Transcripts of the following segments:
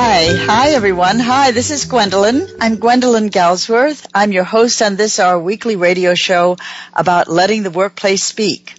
Hi, hi everyone. Hi, this is Gwendolyn. I'm Gwendolyn Galsworth. I'm your host on this, our weekly radio show about letting the workplace speak.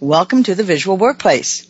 Welcome to the Visual Workplace.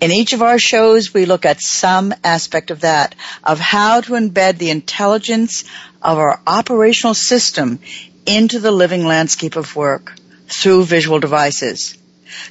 In each of our shows, we look at some aspect of that, of how to embed the intelligence of our operational system into the living landscape of work through visual devices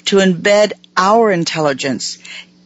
to embed our intelligence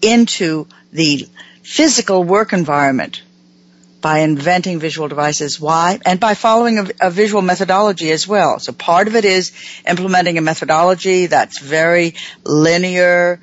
into the physical work environment by inventing visual devices. Why? And by following a, a, visual methodology as well. So part of it is implementing a methodology that's very linear,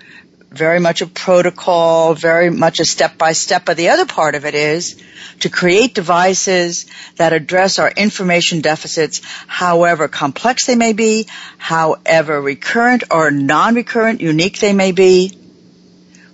very much a protocol, very much a step by step. But the other part of it is to create devices that address our information deficits, however complex they may be, however recurrent or non-recurrent, unique they may be.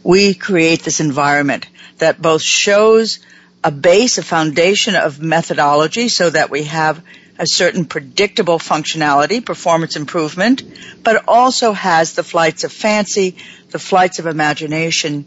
We create this environment that both shows a base, a foundation of methodology so that we have a certain predictable functionality, performance improvement, but also has the flights of fancy, the flights of imagination,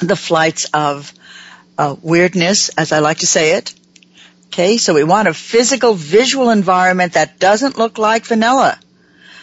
the flights of uh, weirdness, as I like to say it. Okay, so we want a physical, visual environment that doesn't look like vanilla,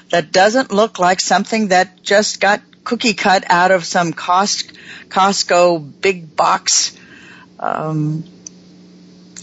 that doesn't look like something that just got cookie cut out of some Cost, Costco big box um,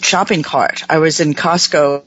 shopping cart. I was in Costco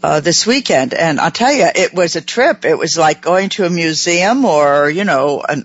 uh, this weekend, and I'll tell you, it was a trip. It was like going to a museum or you know an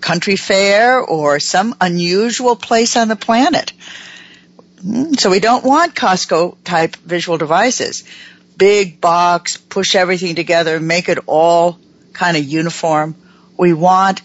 country fair or some unusual place on the planet. Hmm, so we don't want Costco type visual devices. Big box, push everything together, make it all kind of uniform. We want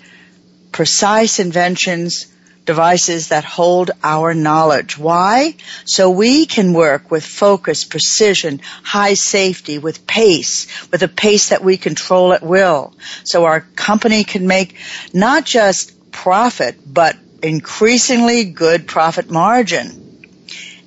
precise inventions, devices that hold our knowledge. Why? So we can work with focus, precision, high safety, with pace, with a pace that we control at will. So our company can make not just profit, but increasingly good profit margin.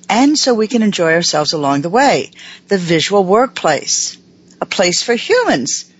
And so we can enjoy ourselves along the way. The visual workplace. A place for humans.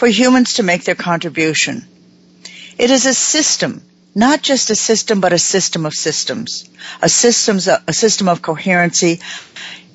For humans to make their contribution. It is a system, not just a system, but a system of systems. A systems, a system of coherency.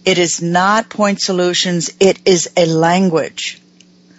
It is not point solutions. It is a language.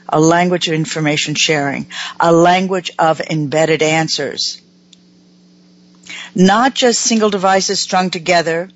A language of information sharing. A language of embedded answers. Not just single devices strung together,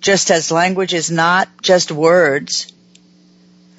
just as language is not just words,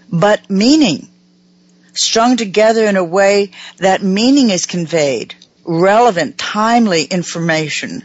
but meaning strung together in a way that meaning is conveyed relevant, timely information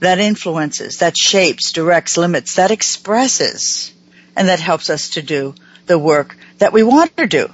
that influences, that shapes, directs, limits, that expresses, and that helps us to do the work that we want to do.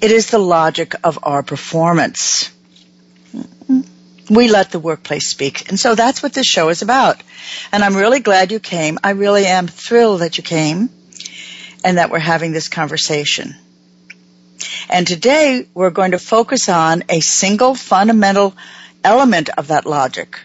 It is the logic of our performance. We let the workplace speak. And so that's what this show is about. And I'm really glad you came. I really am thrilled that you came and that we're having this conversation. And today we're going to focus on a single fundamental element of that logic,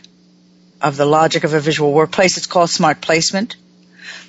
of the logic of a visual workplace. It's called smart placement.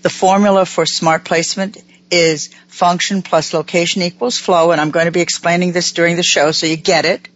The formula for smart placement is function plus location equals flow, and I'm going to be explaining this during the show so you get it.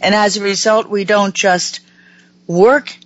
And as a result, we don't just work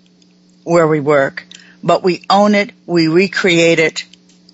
where we work, but we own it, we recreate it,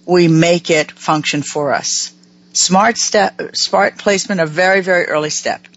we make it function for us. Smart step, smart placement, a very, very early step.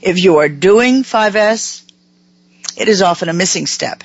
If you are doing 5S, it is often a missing step.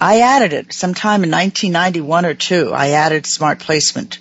I added it sometime in 1991 or two. I added smart placement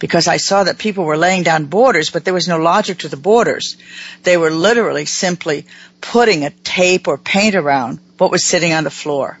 because I saw that people were laying down borders, but there was no logic to the borders. They were literally simply putting a tape or paint around what was sitting on the floor.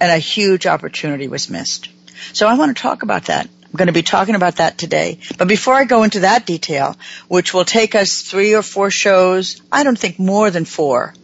And a huge opportunity was missed. So I want to talk about that. I'm going to be talking about that today. But before I go into that detail, which will take us three or four shows, I don't think more than four,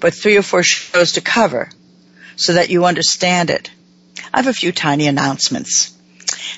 but three or four shows to cover so that you understand it. I have a few tiny announcements.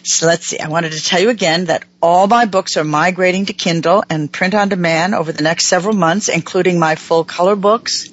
So let's see. I wanted to tell you again that all my books are migrating to Kindle and print on demand over the next several months, including my full color books,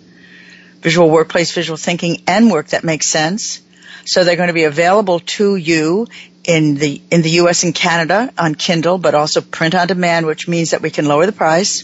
Visual Workplace, Visual Thinking, and Work That Makes Sense. So they're going to be available to you in the in the US and Canada on Kindle, but also print on demand, which means that we can lower the price.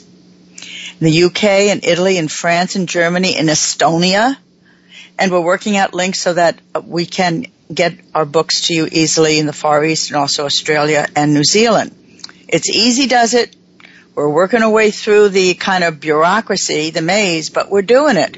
In the UK and Italy and France and Germany and Estonia. And we're working out links so that we can get our books to you easily in the Far East and also Australia and New Zealand. It's easy does it. We're working our way through the kind of bureaucracy, the maze, but we're doing it.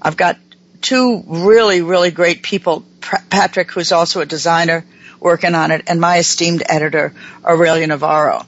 I've got two really, really great people, Patrick, who's also a designer, working on it, and my esteemed editor, Aurelia Navarro.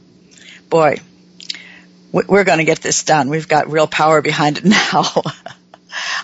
Boy, we're going to get this done. We've got real power behind it now.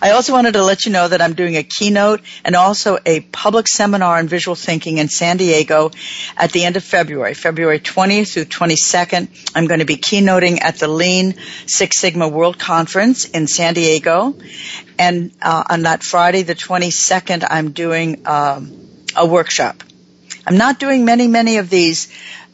I also wanted to let you know that I'm doing a keynote and also a public seminar on visual thinking in San Diego at the end of February, February 20th through 22nd. I'm going to be keynoting at the Lean Six Sigma World Conference in San Diego. And uh, on that Friday, the 22nd, I'm doing um, a workshop. I'm not doing many, many of these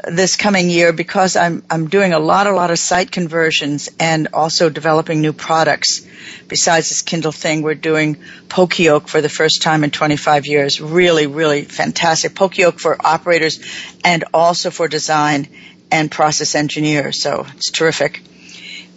this coming year because I'm I'm doing a lot a lot of site conversions and also developing new products. Besides this Kindle thing, we're doing Poka-yoke for the first time in 25 years. Really, really fantastic. Poka-yoke for operators and also for design and process engineers. So it's terrific.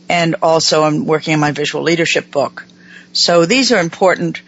And also I'm working on my visual leadership book. So these are important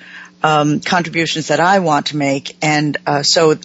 um, contributions that I want to make. And uh, so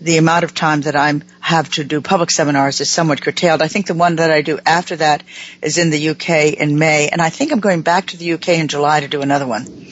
the amount of time that I have to do public seminars is somewhat curtailed. I think the one that I do after that is in the UK in May, and I think I'm going back to the UK in July to do another one.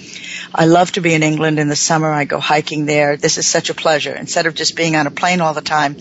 I love to be in England in the summer. I go hiking there. This is such a pleasure. Instead of just being on a plane all the time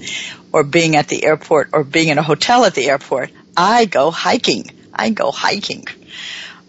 or being at the airport or being in a hotel at the airport, I go hiking. I go hiking.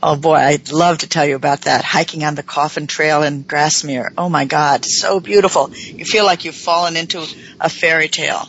Oh boy, I'd love to tell you about that. Hiking on the Coffin Trail in Grasmere. Oh my God, so beautiful. You feel like you've fallen into a fairy tale.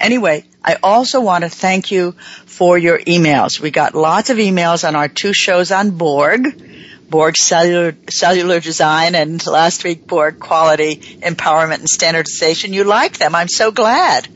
Anyway, I also want to thank you for your emails. We got lots of emails on our two shows on Borg, Borg cellular, cellular design and last week Borg quality empowerment and standardization. You like them. I'm so glad.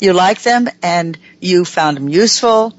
You like them and you found them useful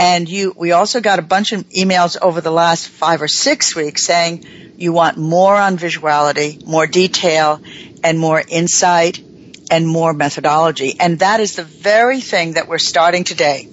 and you, we also got a bunch of emails over the last five or six weeks saying you want more on visuality, more detail, and more insight and more methodology. And that is the very thing that we're starting today.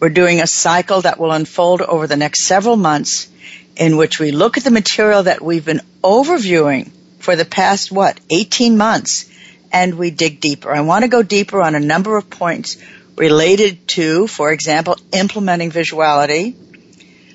We're doing a cycle that will unfold over the next several months in which we look at the material that we've been overviewing for the past, what, 18 months, and we dig deeper. I want to go deeper on a number of points related to, for example, implementing visuality,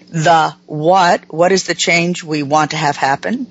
the what, what is the change we want to have happen,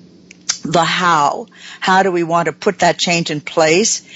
the how, how do we want to put that change in place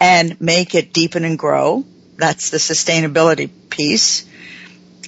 and make it deepen and grow. That's the sustainability piece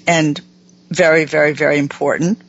and very, very, very important.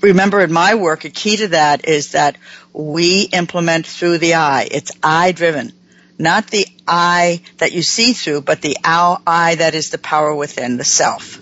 Remember in my work, a key to that is that we implement through the eye. It's eye driven. Not the eye that you see through, but the eye that is the power within, the self.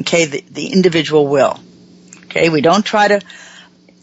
Okay, the, the individual will. Okay, we don't try to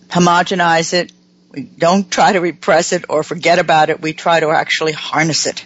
homogenize it. We don't try to repress it or forget about it. We try to actually harness it.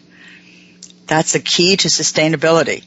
That's the key to sustainability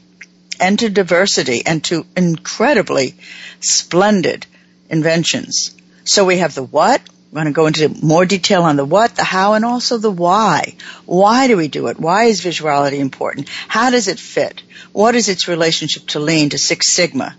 and to diversity and to incredibly splendid inventions. So we have the what, we're going to go into more detail on the what, the how, and also the why. Why do we do it? Why is visuality important? How does it fit? What is its relationship to lean, to Six Sigma,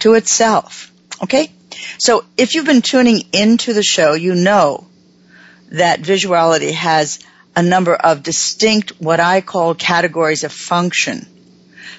to itself? Okay? So if you've been tuning into the show, you know that visuality has a number of distinct, what I call categories of function,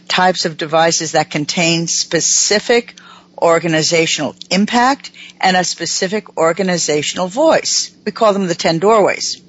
types of devices that contain specific organizational impact and a specific organizational voice. We call them the 10 doorways.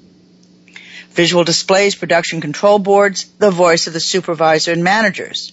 Visual displays, production control boards, the voice of the supervisor and managers.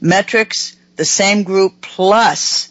Metrics, the same group plus,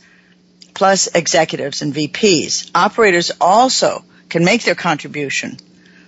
plus executives and VPs. Operators also can make their contribution,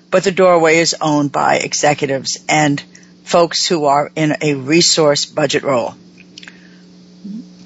but the doorway is owned by executives and folks who are in a resource budget role.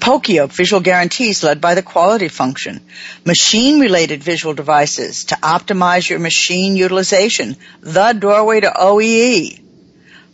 Poka-yoke, visual guarantees led by the quality function. Machine related visual devices to optimize your machine utilization. The doorway to OEE.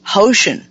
Hoshin,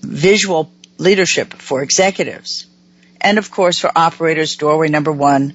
visual leadership for executives. And of course for operators, doorway number one,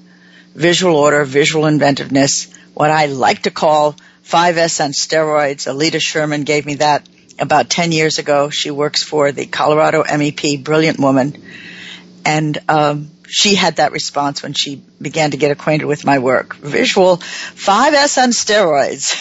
visual order, visual inventiveness, what I like to call 5S on steroids. Alita Sherman gave me that about 10 years ago. She works for the Colorado MEP, brilliant woman and um, she had that response when she began to get acquainted with my work. Visual 5S on steroids.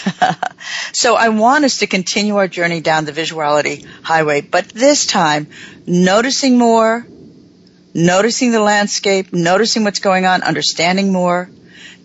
so I want us to continue our journey down the visuality highway, but this time noticing more, noticing the landscape, noticing what's going on, understanding more,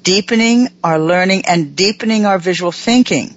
deepening our learning and deepening our visual thinking.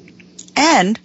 And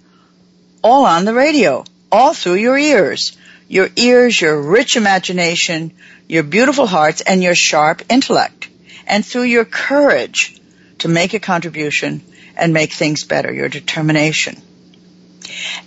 all on the radio, all through your ears. Your ears, your rich imagination, your beautiful hearts and your sharp intellect and through your courage to make a contribution and make things better, your determination.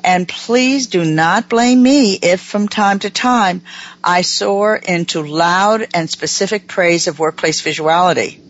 And please do not blame me if from time to time I soar into loud and specific praise of workplace visuality.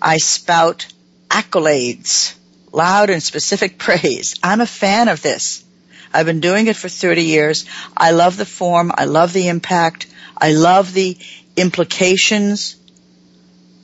I spout accolades, loud and specific praise. I'm a fan of this. I've been doing it for 30 years. I love the form. I love the impact. I love the implications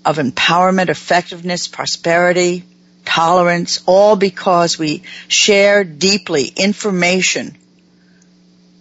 of empowerment, effectiveness, prosperity, tolerance, all because we share deeply information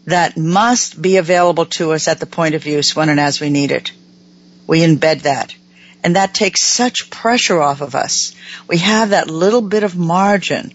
that must be available to us at the point of use when and as we need it. We embed that. And that takes such pressure off of us. We have that little bit of margin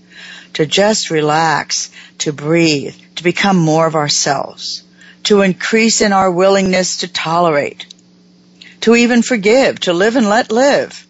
to just relax, to breathe, to become more of ourselves to increase in our willingness to tolerate, to even forgive, to live and let live.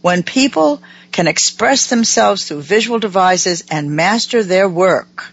When people can express themselves through visual devices and master their work,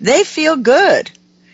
they feel good.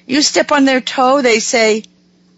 You step on their toe, they say,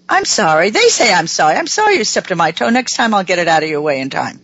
I'm sorry. They say, I'm sorry. I'm sorry you stepped on my toe. Next time I'll get it out of your way in time.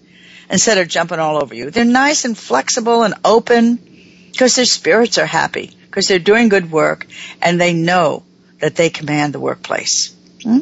Instead of jumping all over you. They're nice and flexible and open because their spirits are happy because they're doing good work and they know that they command the workplace. Hmm?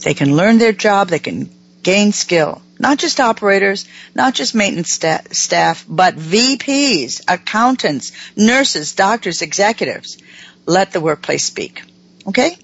They can learn their job, they can gain skill. Not just operators, not just maintenance sta- staff, but VPs, accountants, nurses, doctors, executives. Let the workplace speak. Okay?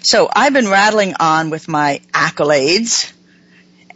So I've been rattling on with my accolades,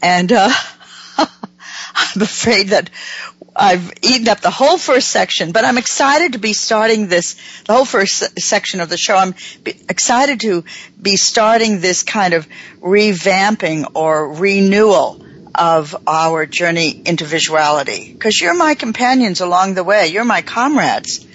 and uh, I'm afraid that I've eaten up the whole first section, but I'm excited to be starting this, the whole first section of the show. I'm excited to be starting this kind of revamping or renewal of our journey into visuality. Cause you're my companions along the way. You're my comrades.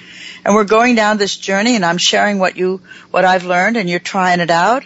And we're going down this journey and I'm sharing what you, what I've learned and you're trying it out.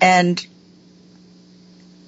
And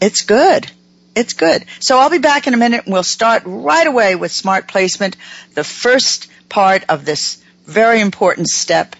it's good. It's good. So I'll be back in a minute and we'll start right away with smart placement, the first part of this very important step.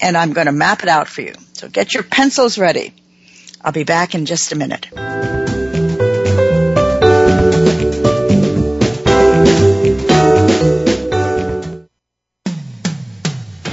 And I'm going to map it out for you. So get your pencils ready. I'll be back in just a minute.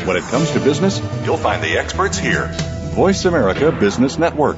When it comes to business, you'll find the experts here. Voice America Business Network.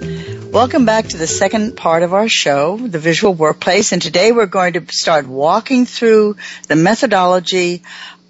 Welcome back to the second part of our show, The Visual Workplace, and today we're going to start walking through the methodology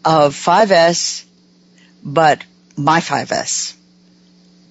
of 5S, but my 5S.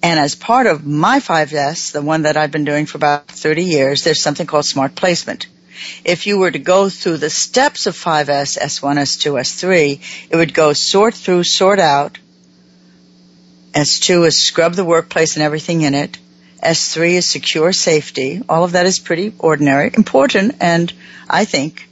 And as part of my 5S, the one that I've been doing for about 30 years, there's something called smart placement. If you were to go through the steps of 5S, S1, S2, S3, it would go sort through, sort out. S2 is scrub the workplace and everything in it. S3 is secure safety. All of that is pretty ordinary, important, and I think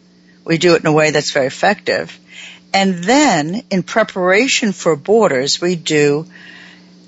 we do it in a way that's very effective. And then in preparation for borders, we do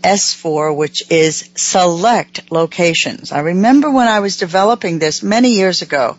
S4, which is select locations. I remember when I was developing this many years ago,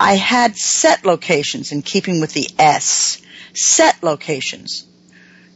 I had set locations in keeping with the S. Set locations.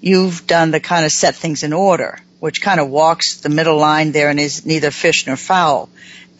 You've done the kind of set things in order, which kind of walks the middle line there and is neither fish nor fowl.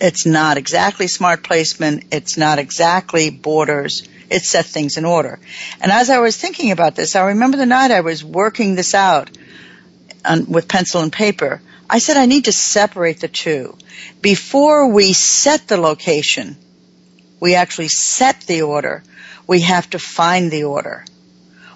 It's not exactly smart placement. It's not exactly borders. It set things in order. And as I was thinking about this, I remember the night I was working this out on, with pencil and paper, I said I need to separate the two. Before we set the location, we actually set the order. We have to find the order.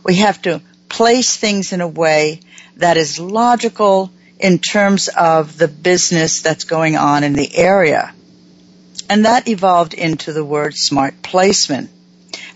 We have to place things in a way that is logical in terms of the business that's going on in the area. And that evolved into the word smart placement.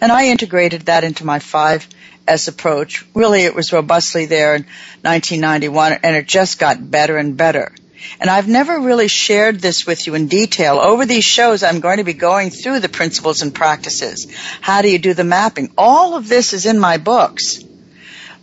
And I integrated that into my five S approach. Really, it was robustly there in 1991, and it just got better and better. And I've never really shared this with you in detail. Over these shows, I'm going to be going through the principles and practices. How do you do the mapping? All of this is in my books.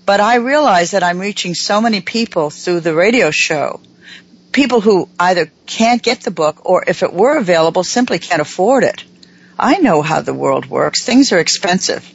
But I realize that I'm reaching so many people through the radio show. People who either can't get the book or if it were available simply can't afford it. I know how the world works. Things are expensive.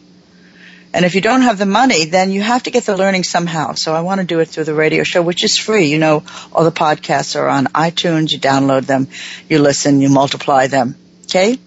And if you don't have the money, then you have to get the learning somehow. So I want to do it through the radio show, which is free. You know, all the podcasts are on iTunes. You download them, you listen, you multiply them. Okay?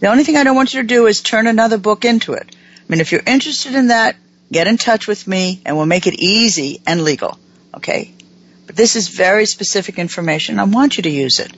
The only thing I don't want you to do is turn another book into it. I mean, if you're interested in that, get in touch with me and we'll make it easy and legal. Okay? But this is very specific information. I want you to use it.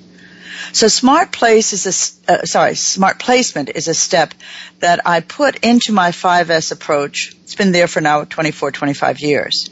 So smart place is a, uh, sorry, smart placement is a step that I put into my 5S approach. It's been there for now 24, 25 years.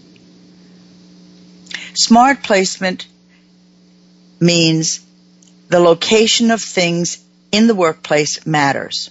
Smart placement means the location of things in the workplace matters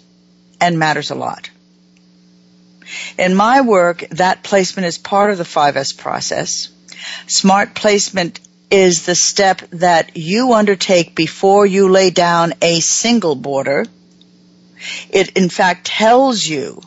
and matters a lot. In my work, that placement is part of the 5S process. Smart placement is the step that you undertake before you lay down a single border. It in fact tells you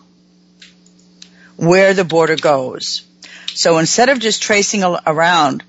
where the border goes. So instead of just tracing around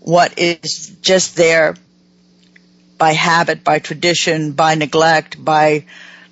what is just there by habit, by tradition, by neglect, by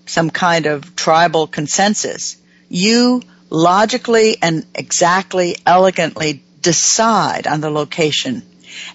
some kind of tribal consensus. You logically and exactly, elegantly decide on the location.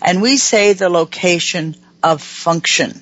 And we say the location of function.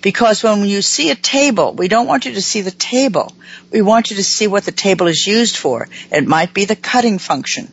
Because when you see a table, we don't want you to see the table. We want you to see what the table is used for. It might be the cutting function.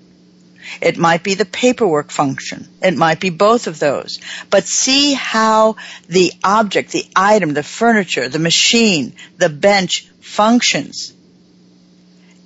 It might be the paperwork function. It might be both of those. But see how the object, the item, the furniture, the machine, the bench functions.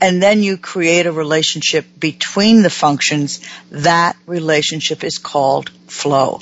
And then you create a relationship between the functions. That relationship is called flow.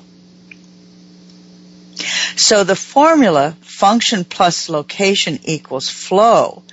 So the formula function plus location equals flow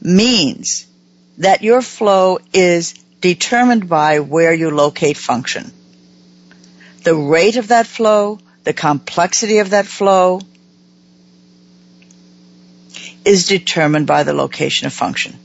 means that your flow is determined by where you locate function. The rate of that flow, the complexity of that flow is determined by the location of function.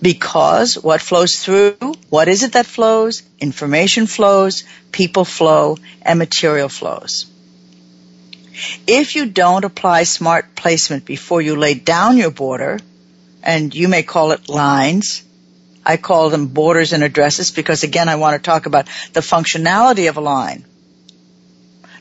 Because what flows through, what is it that flows? Information flows, people flow, and material flows. If you don't apply smart placement before you lay down your border, and you may call it lines, I call them borders and addresses because again I want to talk about the functionality of a line,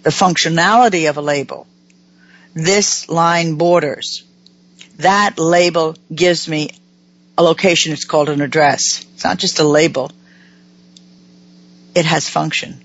the functionality of a label. This line borders. That label gives me a location. It's called an address. It's not just a label. It has function.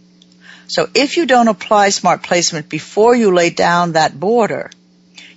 So if you don't apply smart placement before you lay down that border,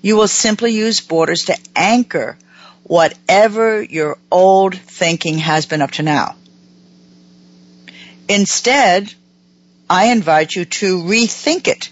you will simply use borders to anchor whatever your old thinking has been up to now. Instead, I invite you to rethink it,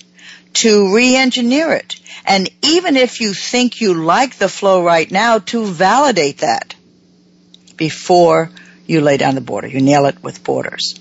to re-engineer it, and even if you think you like the flow right now, to validate that before you lay down the border. You nail it with borders.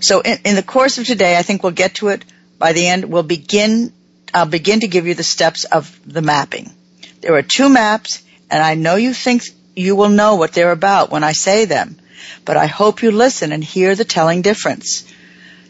So in, the course of today, I think we'll get to it by the end. We'll begin, I'll begin to give you the steps of the mapping. There are two maps, and I know you think you will know what they're about when I say them, but I hope you listen and hear the telling difference.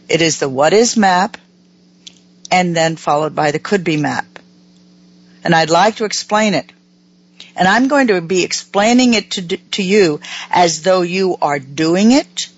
It is the what is map, and then followed by the could be map. And I'd like to explain it. And I'm going to be explaining it to, to you as though you are doing it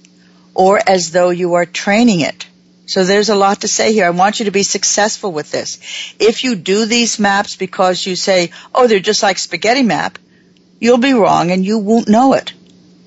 or as though you are training it. So there's a lot to say here. I want you to be successful with this. If you do these maps because you say, oh, they're just like spaghetti map, you'll be wrong and you won't know it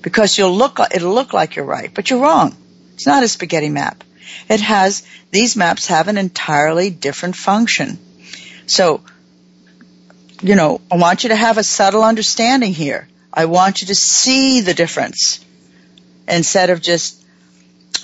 because you'll look, it'll look like you're right, but you're wrong. It's not a spaghetti map. It has, these maps have an entirely different function. So, you know, I want you to have a subtle understanding here. I want you to see the difference instead of just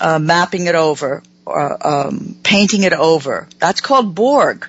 uh, mapping it over or um, painting it over. That's called Borg.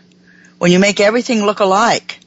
When you make everything look alike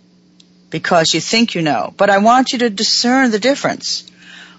because you think you know. But I want you to discern the difference.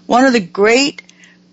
One of the great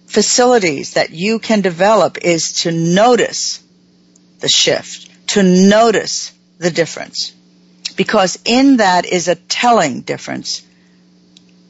facilities that you can develop is to notice the shift, to notice the difference. Because in that is a telling difference.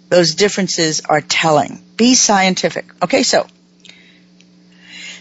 Those differences are telling. Be scientific. Okay, so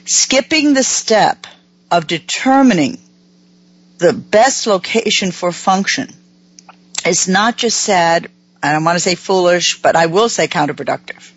skipping the step of determining the best location for function is not just sad, I don't want to say foolish, but I will say counterproductive.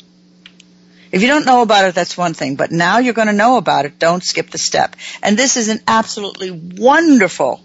If you don't know about it, that's one thing, but now you're going to know about it, don't skip the step. And this is an absolutely wonderful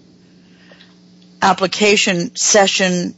application session,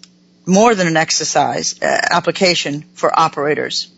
more than an exercise, uh, application for operators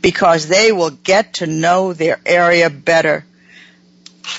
because they will get to know their area better.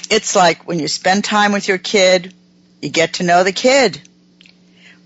It's like when you spend time with your kid, you get to know the kid.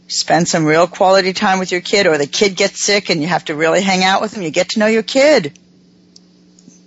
Spend some real quality time with your kid or the kid gets sick and you have to really hang out with them, you get to know your kid.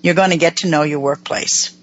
You're going to get to know your workplace.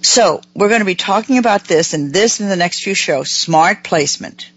So, we're going to be talking about this and this in the next few shows, smart placement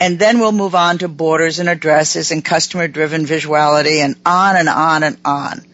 and then we'll move on to borders and addresses and customer driven visuality and on and on and on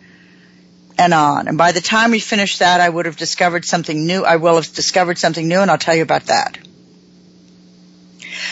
and on. And by the time we finish that, I would have discovered something new. I will have discovered something new and I'll tell you about that.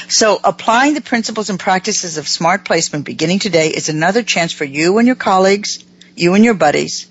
So applying the principles and practices of smart placement beginning today is another chance for you and your colleagues, you and your buddies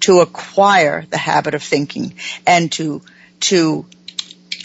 to acquire the habit of thinking and to, to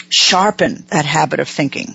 sharpen that habit of thinking.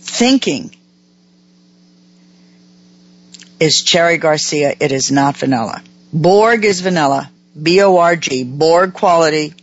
Thinking is Cherry Garcia. It is not vanilla. Borg is vanilla. B-O-R-G. Borg quality.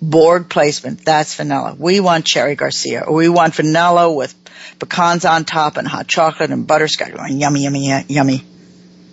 Borg placement. That's vanilla. We want Cherry Garcia. We want vanilla with pecans on top and hot chocolate and butterscotch. Yummy, yummy, yummy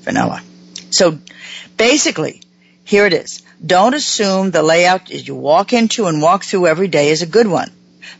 vanilla. So basically, here it is. Don't assume the layout you walk into and walk through every day is a good one.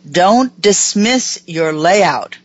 Don't dismiss your layout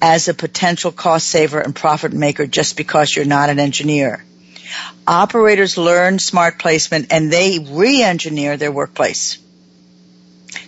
as a potential cost saver and profit maker just because you're not an engineer. Operators learn smart placement and they re-engineer their workplace.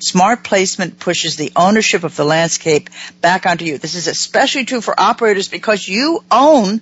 Smart placement pushes the ownership of the landscape back onto you. This is especially true for operators because you own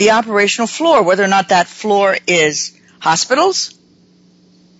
the operational floor, whether or not that floor is hospitals,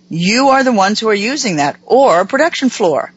you are the ones who are using that, or a production floor.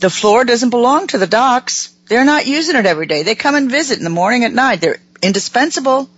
The floor doesn't belong to the docs. They're not using it every day. They come and visit in the morning at night. They're indispensable,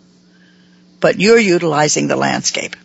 but you're utilizing the landscape.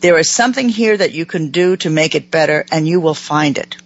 There is something here that you can do to make it better and you will find it.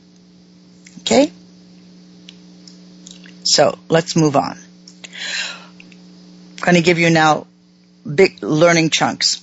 Okay? So let's move on. Going to give you now big learning chunks.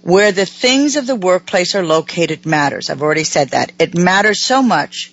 Where the things of the workplace are located matters. I've already said that. It matters so much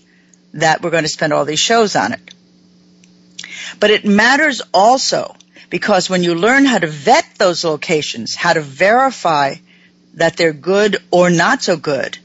that we're going to spend all these shows on it. But it matters also because when you learn how to vet those locations, how to verify that they're good or not so good,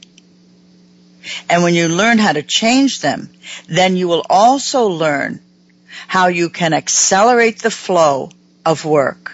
and when you learn how to change them, then you will also learn how you can accelerate the flow of work,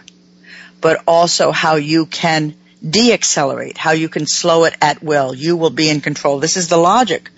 but also how you can deaccelerate, how you can slow it at will. You will be in control. This is the logic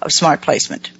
of smart placement.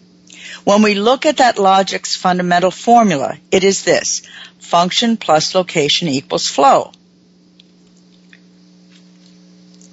When we look at that logic's fundamental formula, it is this. Function plus location equals flow.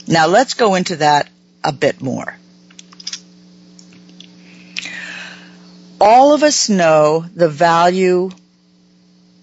Now let's go into that a bit more. All of us know the value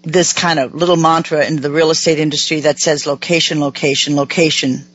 this kind of little mantra in the real estate industry that says location, location, location.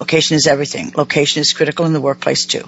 Location is everything. Location is critical in the workplace too.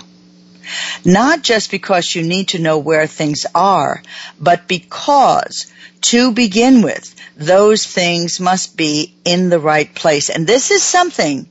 Not just because you need to know where things are, but because to begin with, those things must be in the right place. And this is something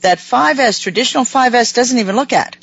that 5S, traditional 5S doesn't even look at.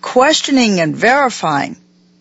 Questioning and verifying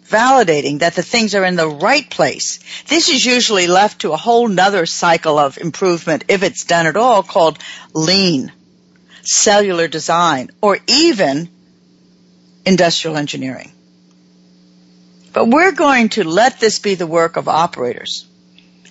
validating that the things are in the right place. This is usually left to a whole nother cycle of improvement, if it's done at all, called lean, cellular design, or even industrial engineering. But we're going to let this be the work of operators.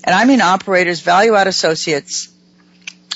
And I mean operators, value add associates,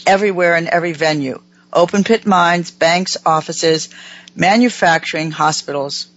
everywhere in every venue. Open pit mines, banks, offices, manufacturing, hospitals,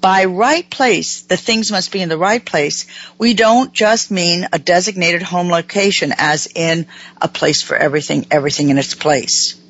by right place, the things must be in the right place. We don't just mean a designated home location as in a place for everything, everything in its place.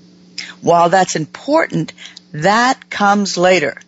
While that's important, that comes later.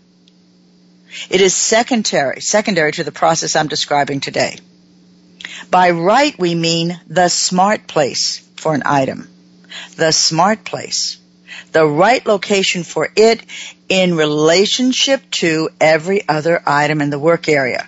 It is secondary, secondary to the process I'm describing today. By right, we mean the smart place for an item. The smart place the right location for it in relationship to every other item in the work area.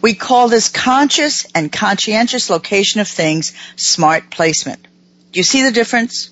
We call this conscious and conscientious location of things smart placement. Do you see the difference?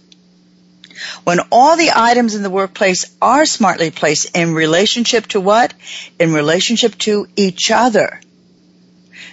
When all the items in the workplace are smartly placed in relationship to what? In relationship to each other.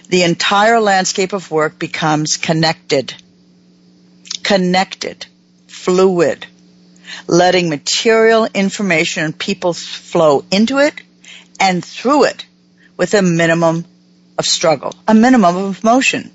The entire landscape of work becomes connected. Connected fluid, letting material information and people flow into it and through it with a minimum of struggle, a minimum of motion.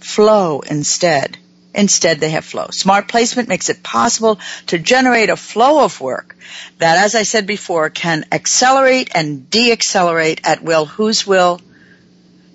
Flow instead. Instead, they have flow. Smart placement makes it possible to generate a flow of work that, as I said before, can accelerate and deaccelerate at will. Whose will?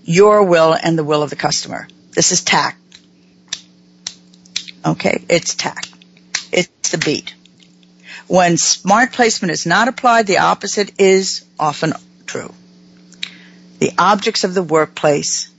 Your will and the will of the customer. This is takt. Okay, it's takt. It's the beat. When smart placement is not applied, the opposite is often true. The objects of the workplace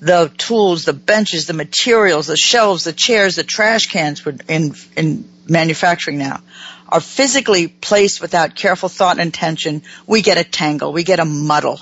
the tools, the benches, the materials, the shelves, the chairs, the trash cans in, in manufacturing now are physically placed without careful thought and intention, we get a tangle, we get a muddle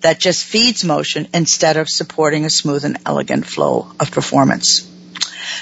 that just feeds motion instead of supporting a smooth and elegant flow of performance.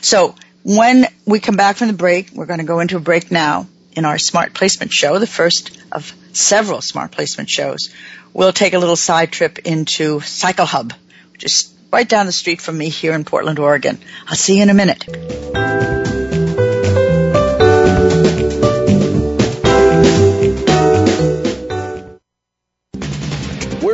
So when we come back from the break, we're going to go into a break now in our smart placement show, the first of several smart placement shows. We'll take a little side trip into Cycle Hub, which is right down the street from me here in Portland, Oregon. I'll see you in a minute.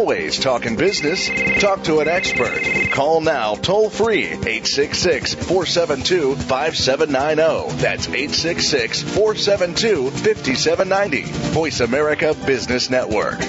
Always talking business. Talk to an expert. Call now toll free 866 472 5790. That's 866 472 5790. Voice America Business Network.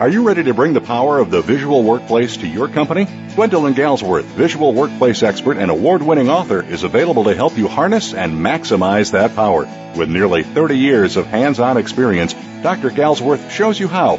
Are you ready to bring the power of the visual workplace to your company? Gwendolyn Galsworth, visual workplace expert and award winning author, is available to help you harness and maximize that power. With nearly 30 years of hands on experience, Dr. Galsworth shows you how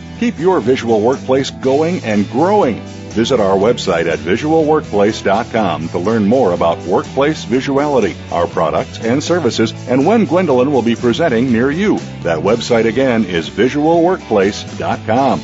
Keep your visual workplace going and growing Visit our website at visualworkplace.com to learn more about workplace visuality, our products and services, and when Gwendolyn will be presenting near you. That website again is visualworkplace.com.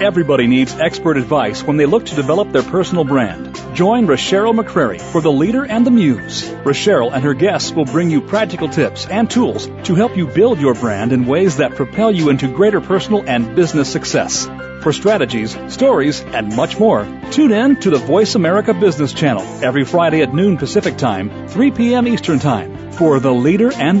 Everybody needs expert advice when they look to develop their personal brand. Join Rochelle McCrary for The Leader and the Muse. Rochelle and her guests will bring you practical tips and tools to help you build your brand in ways that propel you into greater personal and business success for strategies, stories, and much more. Tune in to the Voice America Business Channel every Friday at noon Pacific Time, 3 p.m. Eastern Time for The Leader and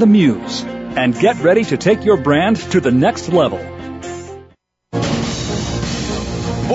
the Muse. And get ready to take your brand to the next level.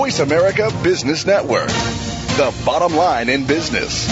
Voice America Business Network, the bottom line in business.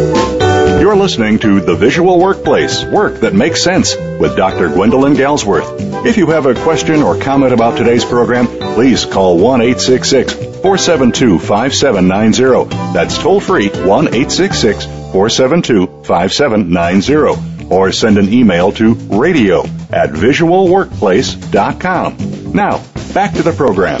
You're listening to The Visual Workplace Work That Makes Sense with Dr. Gwendolyn Galsworth. If you have a question or comment about today's program, please call 1 866 472 5790. That's toll free 1 866 472 5790. Or send an email to radio at visualworkplace.com. Now, back to the program.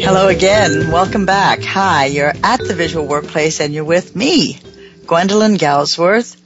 Hello again. Welcome back. Hi, you're at the Visual Workplace and you're with me, Gwendolyn Galsworth,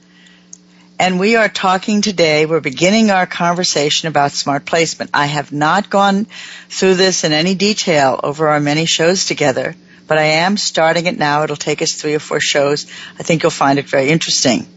and we are talking today, we're beginning our conversation about smart placement. I have not gone through this in any detail over our many shows together, but I am starting it now. It'll take us three or four shows. I think you'll find it very interesting.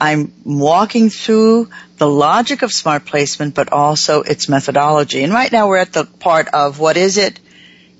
I'm walking through the logic of smart placement, but also its methodology. And right now we're at the part of what is it?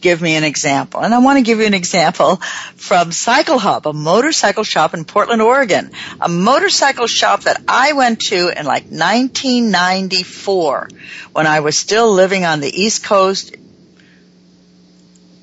give me an example. And I want to give you an example from Cycle Hub, a motorcycle shop in Portland, Oregon. A motorcycle shop that I went to in like 1994 when I was still living on the East Coast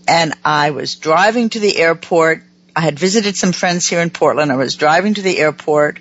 and I was driving to the airport. I had visited some friends here in Portland. I was driving to the airport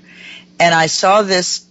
and I saw this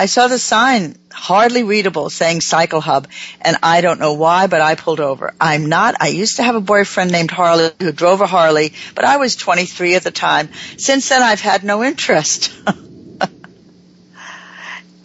I saw the sign hardly readable saying cycle hub and I don't know why, but I pulled over. I'm not, I used to have a boyfriend named Harley who drove a Harley, but I was 23 at the time. Since then I've had no interest.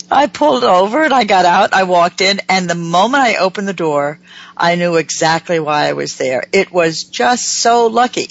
I pulled over and I got out, I walked in and the moment I opened the door, I knew exactly why I was there. It was just so lucky.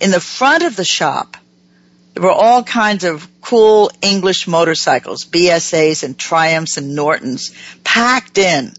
In the front of the shop, there were all kinds of cool English motorcycles, BSAs and Triumphs and Nortons, packed in,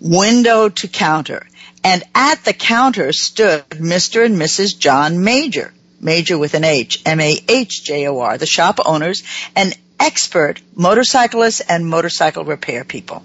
window to counter. And at the counter stood Mr. and Mrs. John Major, Major with an H, M-A-H-J-O-R, the shop owners and expert motorcyclists and motorcycle repair people.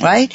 Right?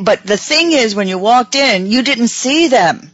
But the thing is, when you walked in, you didn't see them,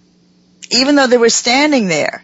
even though they were standing there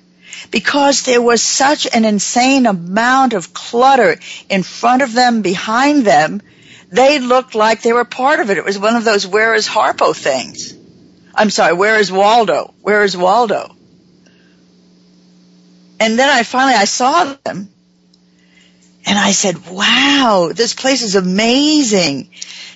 because there was such an insane amount of clutter in front of them, behind them, they looked like they were part of it. It was one of those where is Harpo things. I'm sorry, where is Waldo? Where is Waldo? And then I finally, I saw them and I said, wow, this place is amazing.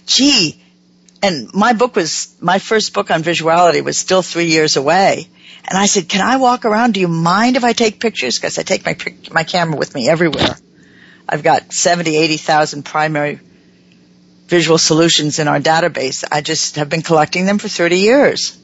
Gee. And my book was, my first book on visuality was still three years away. And I said, can I walk around? Do you mind if I take pictures? Because I take my, my camera with me everywhere. I've got 70, 80,000 primary visual solutions in our database. I just have been collecting them for 30 years.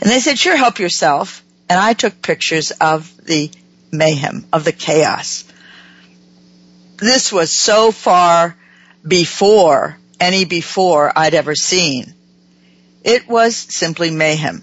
And they said, sure, help yourself. And I took pictures of the mayhem, of the chaos. This was so far before any before I'd ever seen. It was simply mayhem.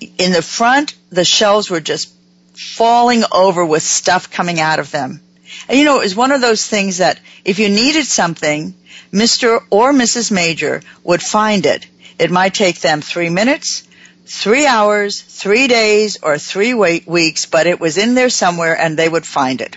In the front, the shelves were just falling over with stuff coming out of them. And you know, it was one of those things that if you needed something, Mr. or Mrs. Major would find it. It might take them three minutes, three hours, three days, or three weeks, but it was in there somewhere and they would find it.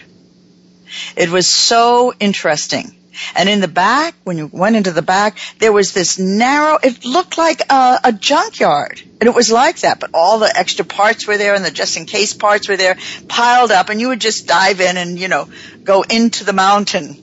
It was so interesting. And in the back, when you went into the back, there was this narrow, it looked like a, a, junkyard. And it was like that, but all the extra parts were there and the just in case parts were there piled up and you would just dive in and, you know, go into the mountain.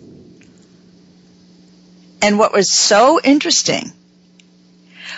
And what was so interesting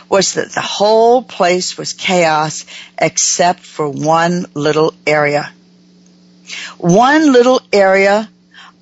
was that the whole place was chaos except for one little area. One little area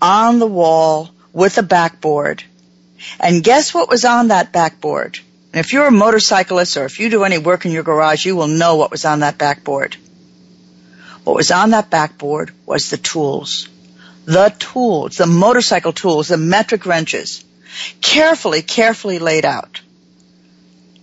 on the wall with a backboard. And guess what was on that backboard? And if you're a motorcyclist or if you do any work in your garage, you will know what was on that backboard. What was on that backboard was the tools. The tools, the motorcycle tools, the metric wrenches. Carefully, carefully laid out.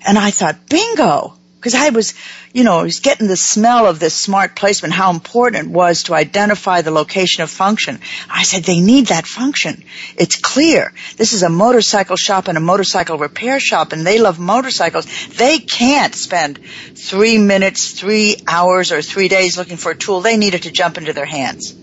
And I thought, bingo! Because I was, you know, I was getting the smell of this smart placement, how important it was to identify the location of function. I said, they need that function. It's clear. This is a motorcycle shop and a motorcycle repair shop and they love motorcycles. They can't spend three minutes, three hours, or three days looking for a tool. They need it to jump into their hands.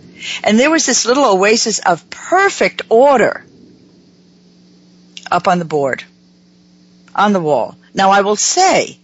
And there was this little oasis of perfect order up on the board, on the wall. Now I will say,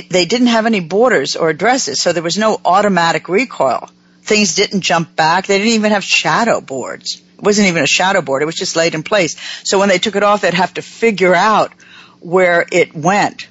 they didn't have any borders or addresses, so there was no automatic recoil. Things didn't jump back. They didn't even have shadow boards. It wasn't even a shadow board. It was just laid in place. So when they took it off, they'd have to figure out where it went.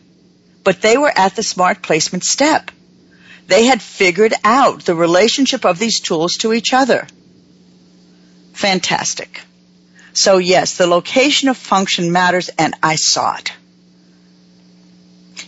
But they were at the smart placement step. They had figured out the relationship of these tools to each other. Fantastic. So yes, the location of function matters and I saw it.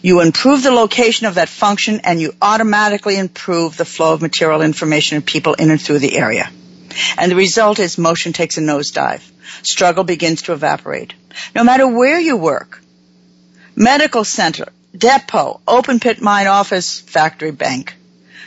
You improve the location of that function and you automatically improve the flow of material information and people in and through the area. And the result is motion takes a nosedive. Struggle begins to evaporate. No matter where you work, medical center, depot, open pit mine office, factory bank,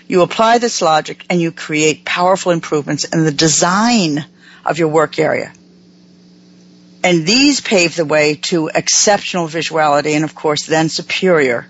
you apply this logic and you create powerful improvements in the design of your work area. And these pave the way to exceptional visuality and of course then superior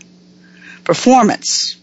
performance.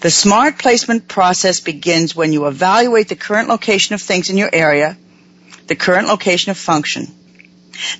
The smart placement process begins when you evaluate the current location of things in your area, the current location of function.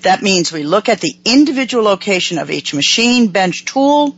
That means we look at the individual location of each machine, bench, tool,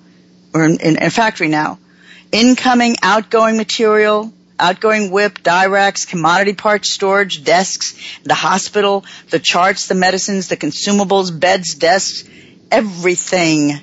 or in, a factory now, incoming, outgoing material, outgoing WIP, die racks, commodity parts storage, desks, the hospital, the charts, the medicines, the consumables, beds, desks, everything.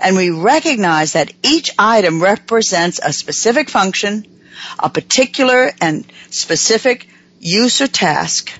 And we recognize that each item represents a specific function, a particular and specific use or task,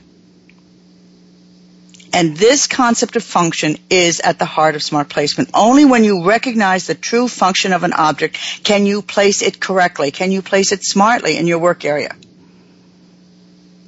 and this concept of function is at the heart of smart placement. Only when you recognize the true function of an object can you place it correctly, can you place it smartly in your work area.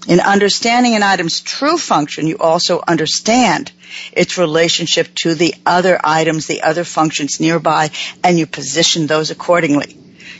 In understanding an item's true function, you also understand its relationship to the other items, the other functions nearby, and you position those accordingly.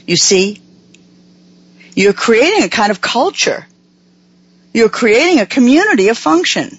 You see, you're creating a kind of culture. You're creating a community of function.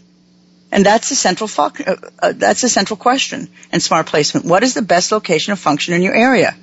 And that's the central fo- uh, uh, that's the central question in smart placement. What is the best location of function in your area?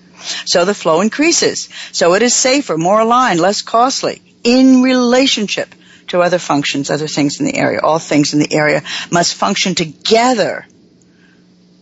So the flow increases. So it is safer, more aligned, less costly in relationship to other functions, other things in the area. All things in the area must function together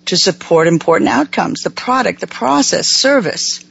to support important outcomes. The product, the process, service,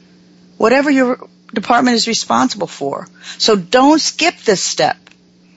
whatever your department is responsible for. So don't skip this step.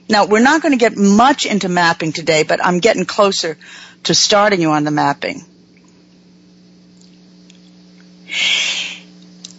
Now, we're not going to get much into mapping today, but I'm getting closer to starting you on the mapping.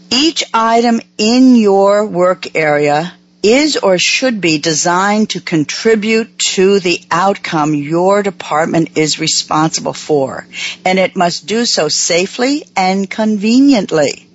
Each item in your work area is or should be designed to contribute to the outcome your department is responsible for, and it must do so safely and conveniently.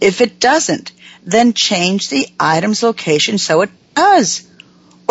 If it doesn't, then change the item's location so it does.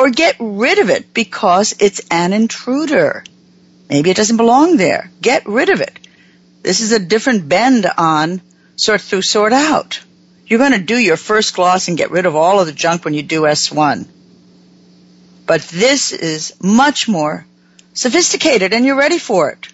Or get rid of it because it's an intruder. Maybe it doesn't belong there. Get rid of it. This is a different bend on sort through, sort out. You're going to do your first gloss and get rid of all of the junk when you do S1. But this is much more sophisticated and you're ready for it.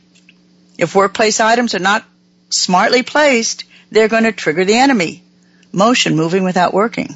If workplace items are not smartly placed, they're going to trigger the enemy. Motion moving without working.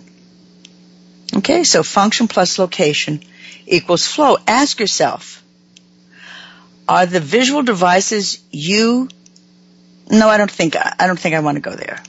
Okay, so function plus location equals flow. Ask yourself, are the visual devices you no, I don't think I don't think I want to go there.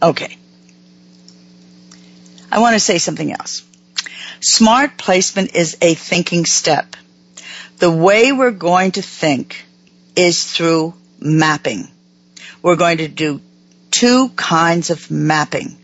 Okay. I want to say something else. Smart placement is a thinking step. The way we're going to think is through mapping. We're going to do two kinds of mapping.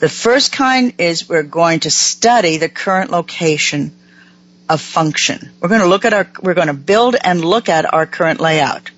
The first kind is we're going to study the current location of function. We're going to look at our, we're going to build and look at our current layout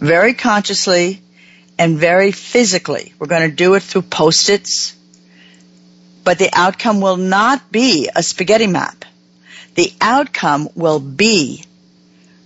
very consciously and very physically. We're going to do it through post-its, but the outcome will not be a spaghetti map. The outcome will be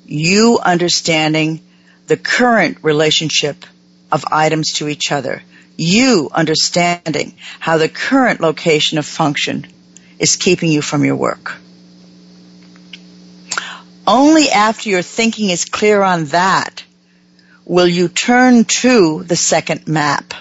you understanding the current relationship of items to each other. You understanding how the current location of function is keeping you from your work. Only after your thinking is clear on that will you turn to the second map.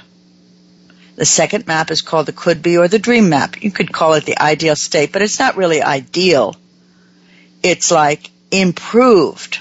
The second map is called the could be or the dream map. You could call it the ideal state, but it's not really ideal. It's like improved.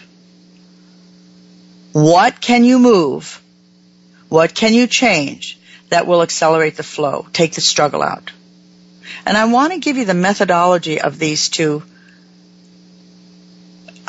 What can you move? What can you change that will accelerate the flow, take the struggle out? And I want to give you the methodology of these two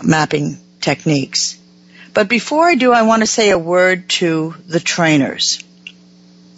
mapping techniques. But before I do, I want to say a word to the trainers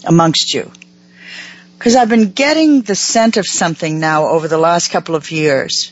amongst you. Because I've been getting the scent of something now over the last couple of years.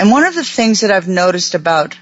And one of the things that I've noticed about,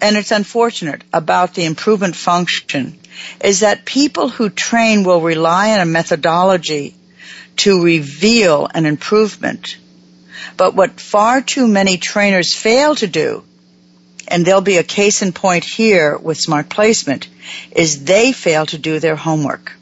and it's unfortunate, about the improvement function is that people who train will rely on a methodology to reveal an improvement. But what far too many trainers fail to do and there'll be a case in point here with smart placement, is they fail to do their homework.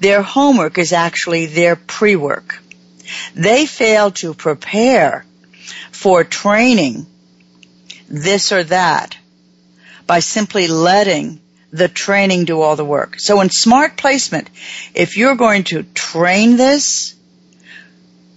Their homework is actually their pre-work. They fail to prepare for training this or that by simply letting the training do all the work. So in smart placement, if you're going to train this,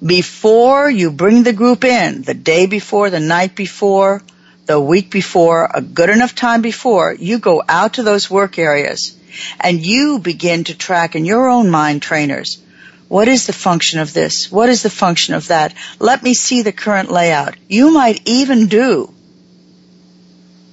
before you bring the group in, the day before, the night before, the week before, a good enough time before, you go out to those work areas and you begin to track in your own mind trainers. What is the function of this? What is the function of that? Let me see the current layout. You might even do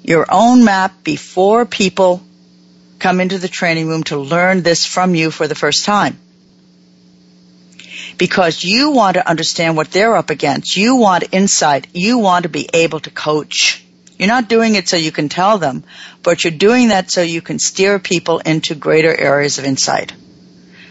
your own map before people come into the training room to learn this from you for the first time. Because you want to understand what they're up against. You want insight. You want to be able to coach. You're not doing it so you can tell them, but you're doing that so you can steer people into greater areas of insight.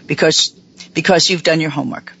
Because, because you've done your homework.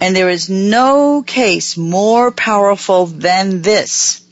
And there is no case more powerful than this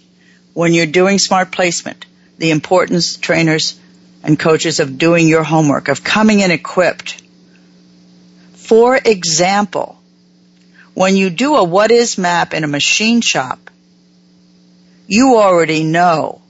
when you're doing smart placement. The importance, trainers and coaches of doing your homework, of coming in equipped. For example, when you do a what is map in a machine shop, you already know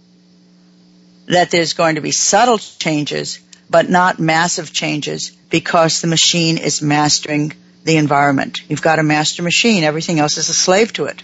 that there's going to be subtle changes, but not massive changes because the machine is mastering the environment. You've got a master machine. Everything else is a slave to it.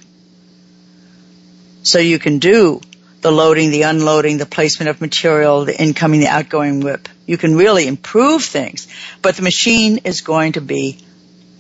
So you can do the loading, the unloading, the placement of material, the incoming, the outgoing WIP. You can really improve things, but the machine is going to be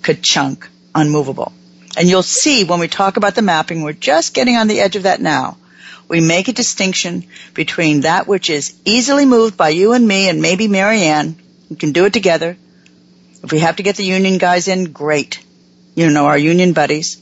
ka-chunk, unmovable. And you'll see when we talk about the mapping, we're just getting on the edge of that now. We make a distinction between that which is easily moved by you and me and maybe Marianne. We can do it together. If we have to get the union guys in, great. You know, our union buddies.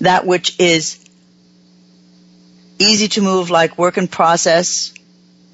That which is easy to move like work in process,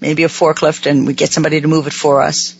maybe a forklift and we get somebody to move it for us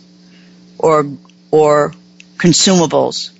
or, or consumables.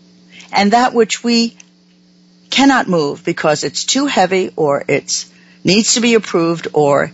And that which we cannot move because it's too heavy or it needs to be approved or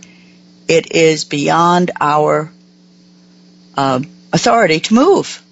it is beyond our uh, authority to move.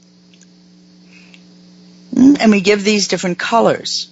Hmm? And we give these different colors.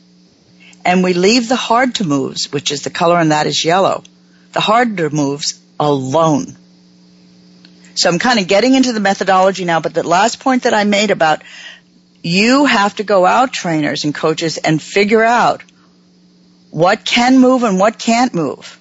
And we leave the hard to moves, which is the color and that is yellow the harder moves alone. So I'm kind of getting into the methodology now, but the last point that I made about you have to go out trainers and coaches and figure out what can move and what can't move.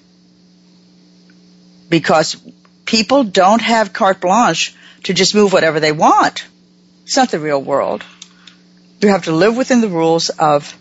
Because people don't have carte blanche to just move whatever they want. It's not the real world. You have to live within the rules of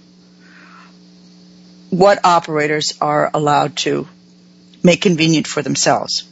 what operators are allowed to make convenient for themselves.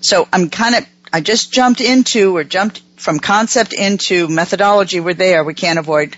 So I'm kind of, I just jumped into or jumped from concept into methodology. We're there. We can't avoid,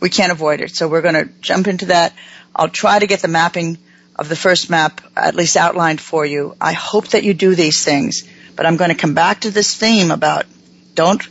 we can't avoid it. So we're going to jump into that. I'll try to get the mapping of the first map at least outlined for you. I hope that you do these things, but I'm going to come back to this theme about don't,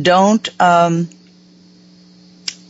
don't, um,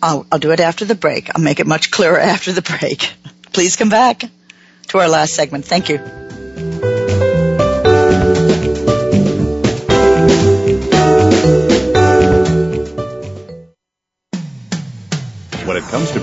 I'll, I'll do it after the break. I'll make it much clearer after the break. Please come back to our last segment. Thank you.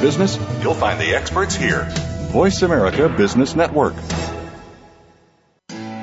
Business, you'll find the experts here. Voice America Business Network.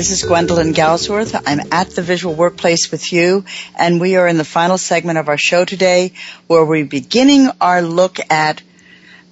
This is Gwendolyn Galsworth. I'm at the Visual Workplace with you, and we are in the final segment of our show today where we're beginning our look at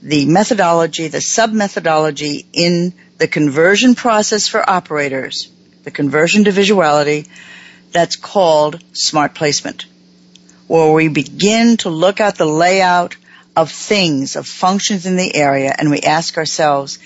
the methodology, the sub-methodology in the conversion process for operators, the conversion to visuality, that's called smart placement, where we begin to look at the layout of things, of functions in the area, and we ask ourselves,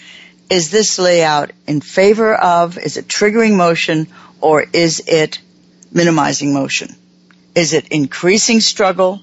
is this layout in favor of, is it triggering motion, or is it minimizing motion? Is it increasing struggle?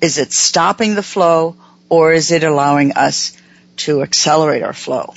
Is it stopping the flow? or is it allowing us to accelerate our flow?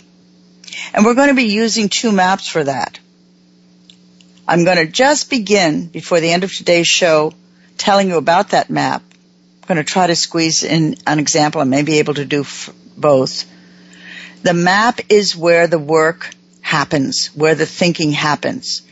And we're going to be using two maps for that. I'm going to just begin before the end of today's show telling you about that map. I'm going to try to squeeze in an example. I may be able to do f- both. The map is where the work happens, where the thinking happens.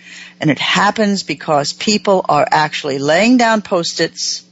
And it happens because people are actually laying down post-its.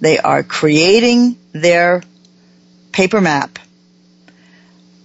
They are creating their paper map.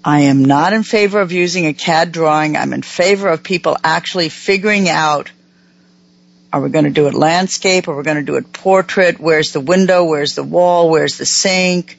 I am not in favor of using a CAD drawing. I'm in favor of people actually figuring out are we going to do it landscape? Are we going to do it portrait? Where's the window? Where's the wall? Where's the sink?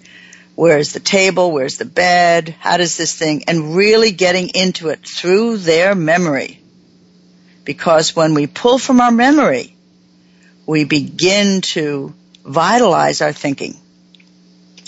Where's the table? Where's the bed? How does this thing? And really getting into it through their memory. Because when we pull from our memory, we begin to vitalize our thinking.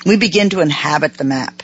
We begin to inhabit the map.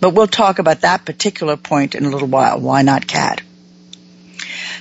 But we'll talk about that particular point in a little while. Why not CAD?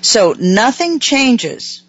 So nothing changes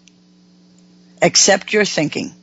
except your thinking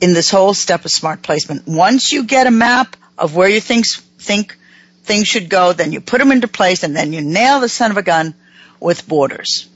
in this whole step of smart placement. Once you get a map of where you think, think things should go, then you put them into place and then you nail the son of a gun with borders.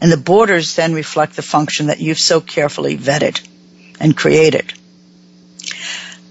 And the borders then reflect the function that you've so carefully vetted and created.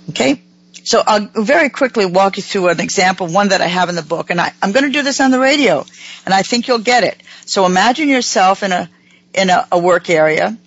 Okay? So I'll very quickly walk you through an example, one that I have in the book, and I, am going to do this on the radio, and I think you'll get it. So imagine yourself in a in a, a work area.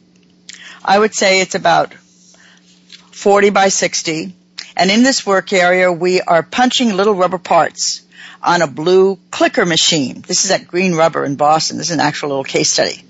I would say it's about 40 by 60, and in this work area we are punching little rubber parts on a blue clicker machine. This is at Green Rubber in Boston. This is an actual little case study.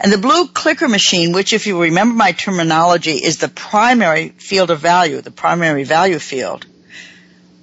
And the blue clicker machine, which if you remember my terminology is the primary field of value, the primary value field,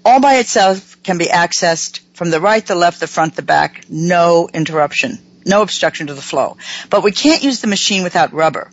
all by itself can be accessed from the right, the left, the front, the back, no interruption, no obstruction to the flow. But we can't use the machine without rubber.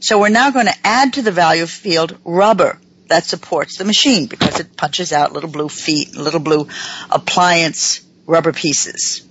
So we're now going to add to the value field rubber that supports the machine because it punches out little blue feet, little blue appliance rubber pieces.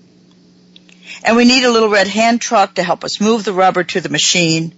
And we need a little red hand truck to help us move the rubber to the machine.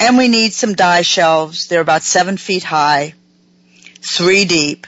And we need some die shelves. They're about seven feet high, three deep,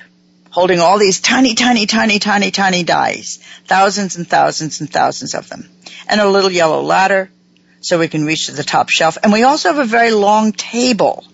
holding all these tiny, tiny, tiny, tiny, tiny dies. Thousands and thousands and thousands of them. And a little yellow ladder so we can reach to the top shelf. And we also have a very long table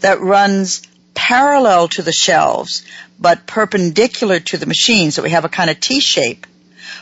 that runs parallel to the shelves, but perpendicular to the machine. So we have a kind of T shape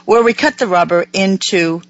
where we cut the rubber into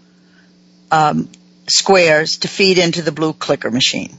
um, squares to feed into the blue clicker machine.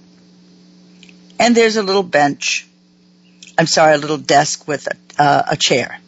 And there's a little bench, I'm sorry, a little desk with a, uh, a chair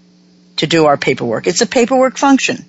to do our paperwork. It's a paperwork function.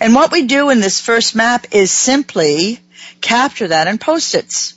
And what we do in this first map is simply capture that in post-its.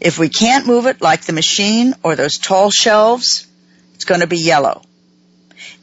If we can't move it like the machine or those tall shelves, it's going to be yellow.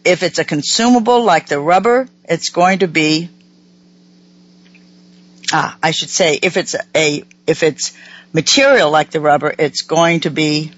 If it's a consumable like the rubber, it's going to be, ah, I should say, if it's a, if it's material like the rubber, it's going to be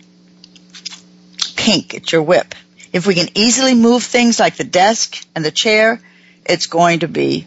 pink. It's your WIP. If we can easily move things like the desk and the chair, it's going to be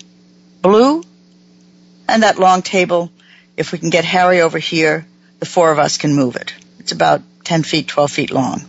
blue. And that long table, if we can get Harry over here, the four of us can move it. It's about 10 feet, 12 feet long.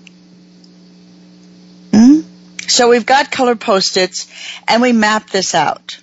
Hmm? So we've got colored post-its and we map this out.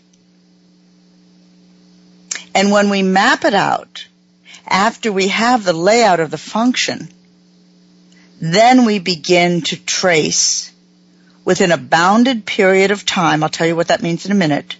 And when we map it out, after we have the layout of the function, then we begin to trace within a bounded period of time, I'll tell you what that means in a minute,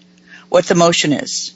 what the motion is.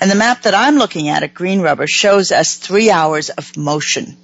And the map that I'm looking at at Green Rubber shows us three hours of motion.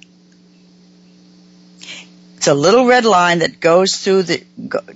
It's a little red line that goes through the,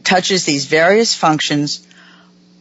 touches these various functions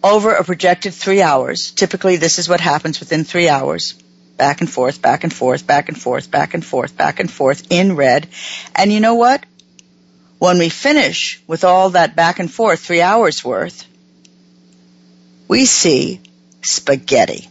over a projected three hours. Typically this is what happens within three hours. Back and forth, back and forth, back and forth, back and forth, back and forth in red. And you know what? When we finish with all that back and forth, three hours worth, we see spaghetti.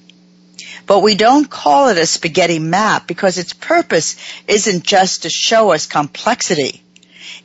But we don't call it a spaghetti map because its purpose isn't just to show us complexity.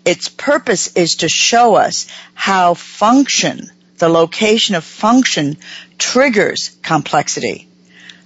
Its purpose is to show us how function, the location of function, triggers complexity.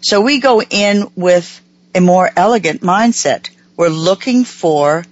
So we go in with a more elegant mindset. We're looking for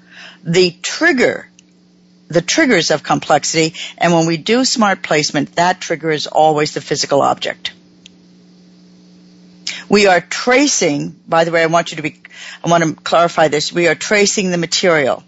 the trigger, the triggers of complexity. And when we do smart placement, that trigger is always the physical object. We are tracing, by the way, I want you to be, I want to clarify this. We are tracing the material.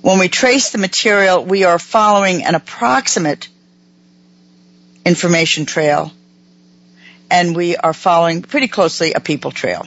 When we trace the material, we are following an approximate information trail and we are following pretty closely a people trail.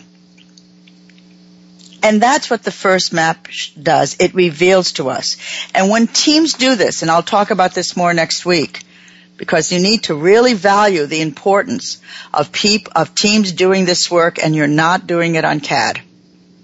And that's what the first map does. It reveals to us. And when teams do this, and I'll talk about this more next week, because you need to really value the importance of peop- of teams doing this work and you're not doing it on CAD.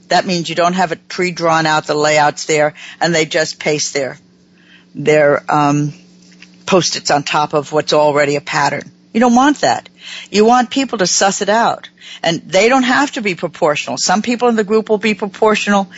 That means you don't have it pre-drawn out, the layouts there, and they just paste their, their, um, post-its on top of what's already a pattern. You don't want that. You want people to suss it out. And they don't have to be proportional. Some people in the group will be proportional.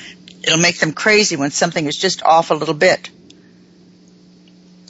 It'll make them crazy when something is just off a little bit.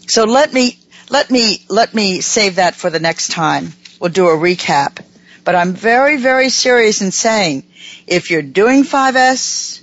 So let me, let me, let me save that for the next time. We'll do a recap. But I'm very, very serious in saying if you're doing 5S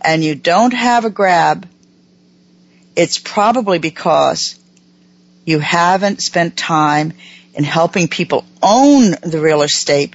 and you don't have a grab, it's probably because you haven't spent time in helping people own the real estate,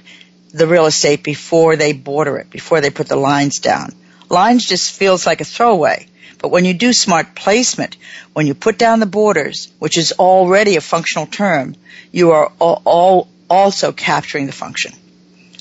the real estate before they border it, before they put the lines down. Lines just feels like a throwaway. But when you do smart placement, when you put down the borders, which is already a functional term, you are all, also capturing the function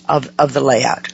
of, of the layout.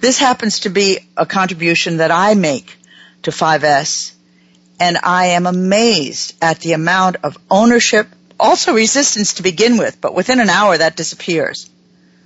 This happens to be a contribution that I make to 5S, and I am amazed at the amount of ownership, also resistance to begin with, but within an hour that disappears.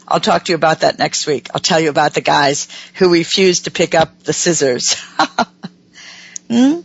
I'll talk to you about that next week. I'll tell you about the guys who refused to pick up the scissors. hmm?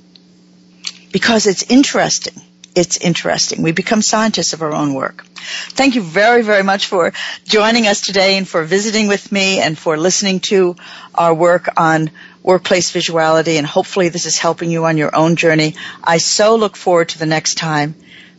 Because it's interesting. It's interesting. We become scientists of our own work. Thank you very, very much for joining us today and for visiting with me and for listening to our work on workplace visuality and hopefully this is helping you on your own journey. I so look forward to the next time.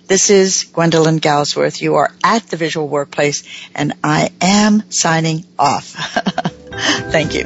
This is Gwendolyn Galsworth. You are at the Visual Workplace, and I am signing off. Thank you.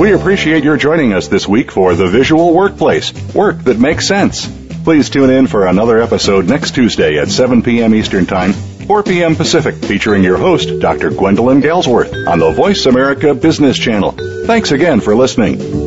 We appreciate your joining us this week for The Visual Workplace, work that makes sense. Please tune in for another episode next Tuesday at 7 p.m. Eastern Time 4 p.m. Pacific, featuring your host, Dr. Gwendolyn Galsworth, on the Voice America Business Channel. Thanks again for listening.